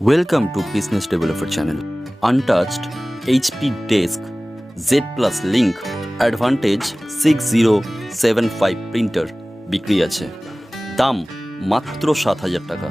Welcome to Business Developer Channel. Untouched HP Desk, Z Plus Link, Advantage 6075 printer বিক্রি আছে। দাম মাত্র সাত হাজার টাকা।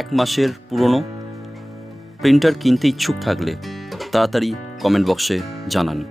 এক মাসের পুরনো প্রিন্টার কিনতে ইচ্ছুক থাকলে তাড়াতাড়ি কমেন্ট বক্সে জানান।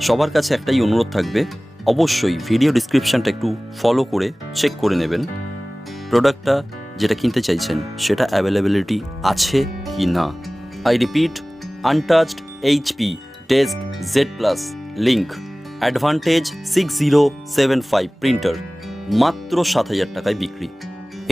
সবার কাছে একটাই অনুরোধ থাকবে, অবশ্যই ভিডিও ডিসক্রিপশানটা একটু ফলো করে চেক করে নেবেন। প্রোডাক্টটা যেটা কিনতে চাইছেন, সেটা অ্যাভেলেবিলিটি আছে কি না? I repeat untouched HP desk jet plus link advantage six zero seven five printer মাত্র সাত হাজার টাকায় বিক্রি।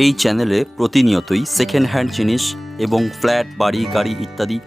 এই চ্যানেলে প্রতিনিয়তই সেকেন্ড হ্যান্ড জিনিস এবং ফ্ল্যাট বাড়ি, গাড়ি ইত্যাদি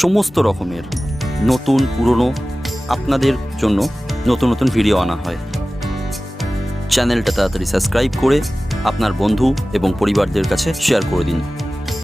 সমস্ত রকমের নতুন, পুরনো আপনাদের জন্য নতুন নতুন ভিডিও আনা হয়। চ্যানেলটা তাড়াতাড়ি সাবস্ক্রাইব করে আপনার বন্ধু এবং পরিবারদের কাছে শেয়ার করে দিন।